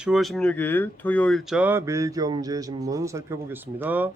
10월 16일 토요일자 매일경제신문 살펴보겠습니다.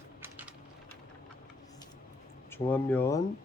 종합면.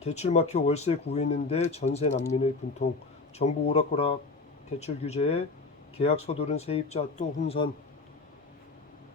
대출 막혀 월세 구했는데 전세 난민의 분통. 정부 오락가락 대출 규제에 계약 서두른 세입자 또 혼선.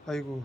아이고.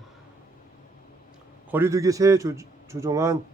거리두기 세 조, 조정안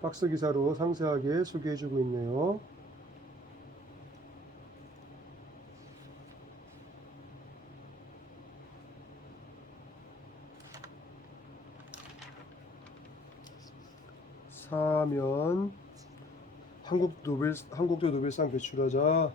박스 기사로 상세하게 소개해 주고 있네요. 사면 한국 노벨 한국도 노벨상 배출하자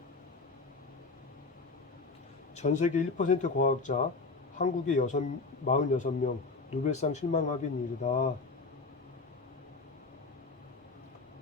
전 세계 1% 과학자 한국의 여섯 46명 노벨상 실망하긴 일이다.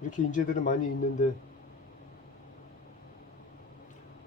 이렇게 인재들은 많이 있는데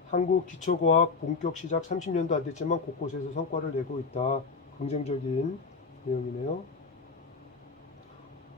한국 기초과학 본격 시작 30년도 안 됐지만 곳곳에서 성과를 내고 있다. 긍정적인 내용이네요.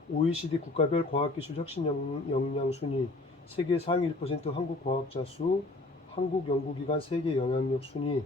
OECD 국가별 과학기술 혁신 역- 역량 순위 세계 상위 1% 한국 과학자 수 한국 연구기관 세계 영향력 순위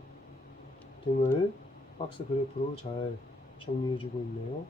등을 박스 그래프로 잘 정리해주고 있네요.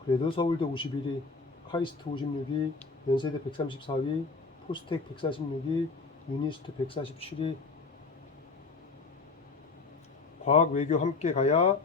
그래도 서울대 51위, 카이스트 56위, 연세대 134위, 포스텍 146위, 유니스트 147위. 과학 외교 함께 가야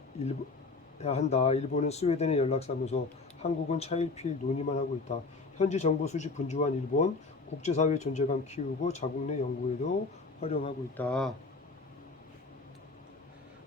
해야 한다. 일본은 스웨덴의 연락사무소, 한국은 차일피일 논의만 하고 있다. 현지 정보 수집 분주한 일본, 국제사회 존재감 키우고 자국 내 연구에도 활용하고 있다.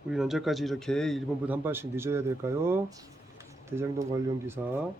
우리 언제까지 이렇게 일본보다 한 발씩 늦어야 될까요? 대장동 관련 기사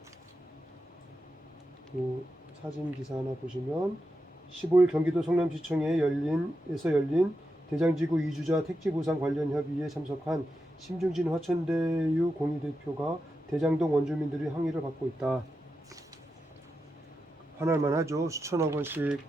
그 사진 기사 하나 보시면 15일 경기도 성남시청에 열린에서 열린 대장지구 이주자 택지 보상 관련 협의에 참석한 심중진 화천대유 공희 대표가 대장동 원주민들의 항의를 받고 있다. 화날만 하죠. 수천억 원씩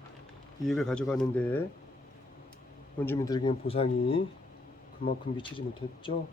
이익을 가져가는데 원주민들에게는 보상이 그만큼 미치지 못했죠.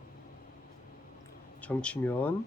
정치면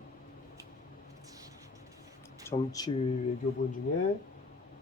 정치 외교본 중에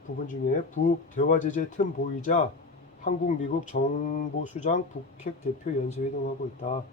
부분 중에 북 대화 제재 틈 보이자 한국 미국 정보 수장 북핵 대표 연쇄 회동하고 있다.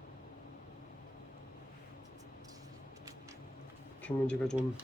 북핵 문제가 좀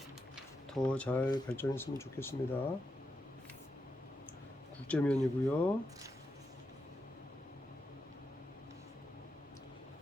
더 잘 발전했으면 좋겠습니다. 국제면이고요.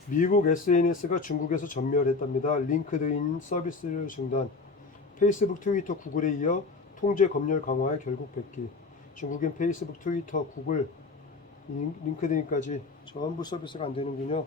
미국 SNS가 중국에서 전멸했답니다. 링크드인 서비스를 중단. 페이스북, 트위터, 구글에 이어 통제 검열 강화에 결국 뱉기. 중국엔 페이스북, 트위터, 구글, 링- 링크드인까지 전부 서비스가 안 되는군요.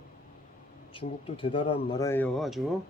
중국도 대단한 나라예요, 아주.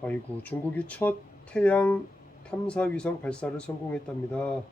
아이고, 중국이 첫 태양 탐사 위성 발사를 성공했답니다.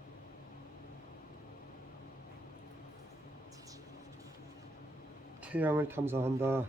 태양을 탐사한다.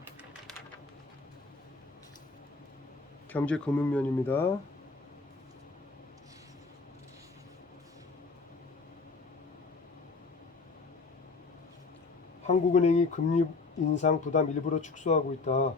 경제 금융면입니다. 한국은행이 금리 인상 부담 일부러 축소하고 있다.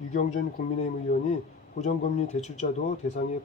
유경준 국민의힘 의원이 고정금리 대출자도 대상에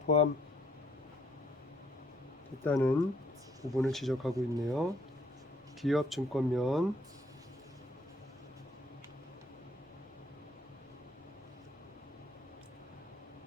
포함됐다는 부분을 지적하고 있네요. 기업 증권면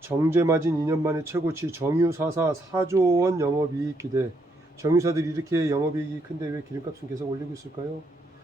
정제마진 2년 만에 최고치 정유사사 4조 원 영업이익 기대. 정유사들이 이렇게 영업이익이 큰데 왜 기름값은 계속 올리고 있을까요?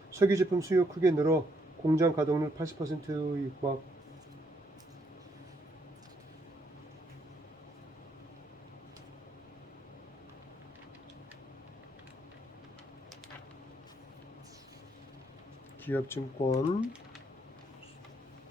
석유 제품 수요 크게 늘어 공장 가동률 80%의 육박. 기업증권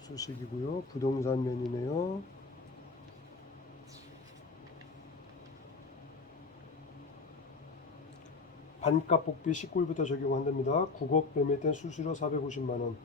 소식이고요. 부동산 면이네요. 반값 복비 19일부터 적용한답니다. 9억 매매된 수수료 450만 원.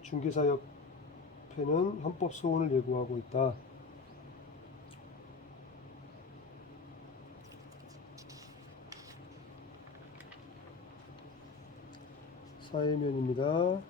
중개사협회는 헌법 소원을 예고하고 있다. 사회면입니다.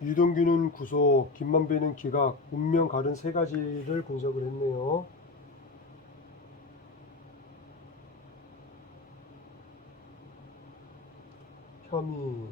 유동규는 구속, 김만배는 기각, 운명 가른 세 가지를 분석을 했네요. 혐의,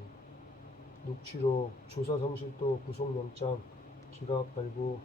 녹취록, 조사 성실도, 구속영장, 기각 발부.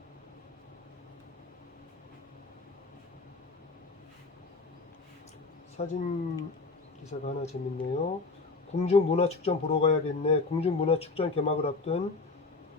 사진 기사가 하나 재밌네요. 궁중문화축전 보러 가야겠네. 궁중문화축전 개막을 앞둔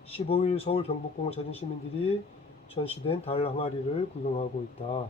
15일 서울 경복궁을 찾은 시민들이 전시된 달 항아리를 구경하고 있다.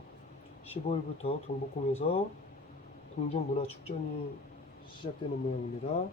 15일부터 경복궁에서 궁중문화축전이 시작되는 모양입니다.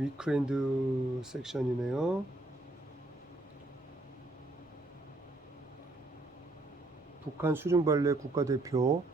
위크엔드 섹션이네요. 북한 수중발레 국가대표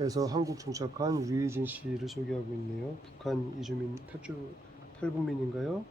에서 한국 정착한 류희진 씨를 소개하고 있네요. 북한 이주민 탈주 탈북민인가요?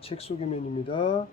책 소개면입니다.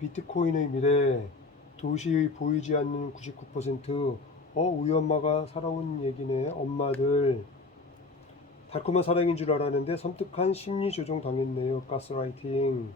비트코인의 미래, 도시의 보이지 않는 99%, 어, 우리 엄마가 살아온 얘기네. 엄마들. 달콤한 사랑인 줄 알았는데 섬뜩한 심리 조종 당했네요. 가스라이팅.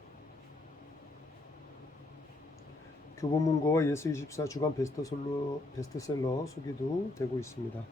교보문고와 예스24 주간 베스트셀러, 베스트셀러 소개도 되고 있습니다.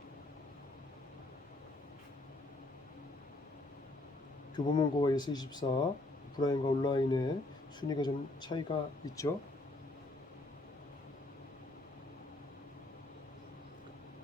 교보문고와 예스24 오프라인과 온라인의 순위가 좀 차이가 있죠.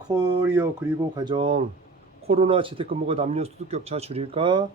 커리어 그리고 가정 코로나 재택근무가 남녀 소득 격차 줄일까?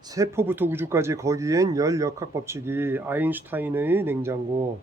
세포부터 우주까지 거기엔 열 역학 법칙이 아인슈타인의 냉장고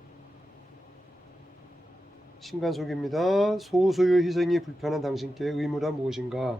신간 소개입니다. 소수요 희생이 불편한 당신께 의무란 무엇인가?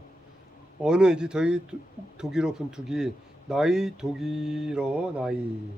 어느 에디터의 도- 독일어 분투기 나이 독일어 나이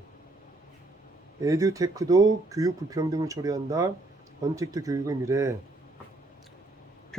에듀테크도 교육 불평등을 초래한다. 언택트 교육의 미래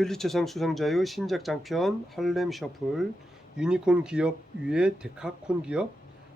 퓰리처상 수상자의 신작 장편 할렘 셔플 유니콘 기업 위에 데카콘 기업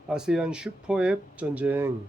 아세안 슈퍼앱 전쟁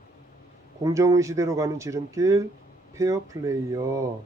공정의 시대로 가는 지름길 페어 플레이어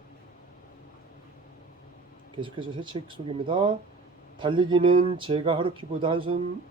계속해서 새 책 소개입니다. 달리기는 제가 하루키보다 한손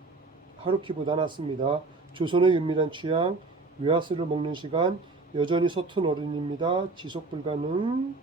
하루키보다 낫습니다. 조선의 은밀한 취향 외화스를 먹는 시간 여전히 서툰 어른입니다. 지속 불가능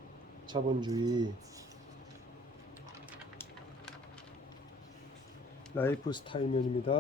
자본주의 라이프 스타일 면입니다.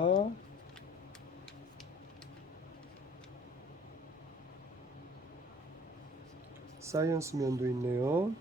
사이언스 면도 있네요.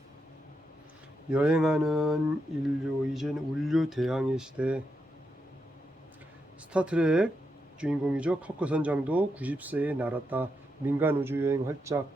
여행하는 인류 이제는 울류 대항해 시대 스타트렉 주인공이죠. 커커 선장도 90세에 날았다. 민간 우주 여행 활짝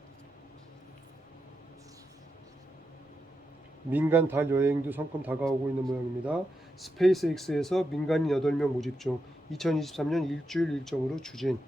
민간 달 여행도 성큼 다가오고 있는 모양입니다. 스페이스X에서 민간인 8명 모집 중 2023년 일주일 일정으로 추진.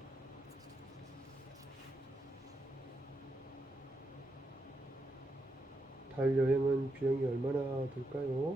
달 여행은 비용이 얼마나 들까요?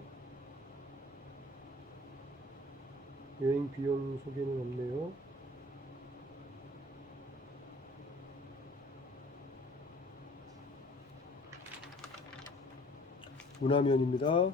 여행 비용 소개는 없네요. 문화면입니다.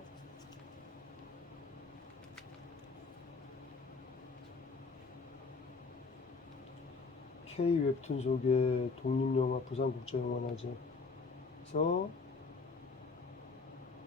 K 웹툰 소개 독립영화 부산국제영화제에서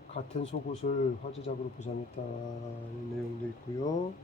같은 속옷을 화제작으로 부상했다는 내용도 있고요.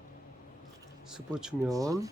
스포츠면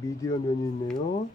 미디어면이 있네요.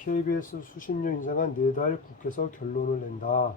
KBS 년 인상한 네달 국회에서 결론을 낸다.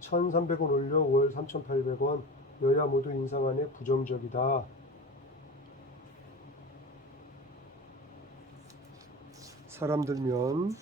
1,300원 올려 월 3,800원 여야 모두 인상안에 부정적이다. 사람 들면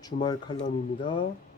주말 칼럼입니다.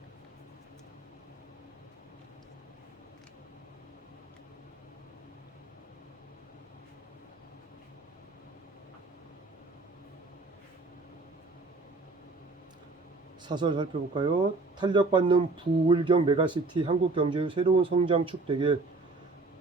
사설 살펴볼까요? 탄력받는 부울경 메가시티 한국 경제의 새로운 성장축 대결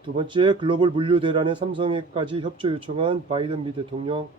두 번째 글로벌 물류 대란에 삼성에까지 협조 요청한 바이든 미 대통령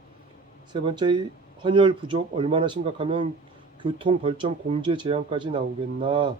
세 번째 헌혈 부족 얼마나 심각하면 교통 벌점 공제 제한까지 나오겠나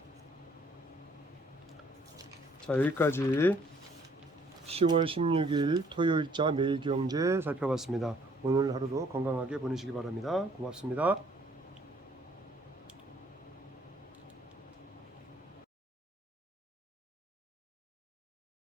자 여기까지 10월 16일 토요일자 매일경제 살펴봤습니다. 오늘 하루도 건강하게 보내시기 바랍니다. 고맙습니다.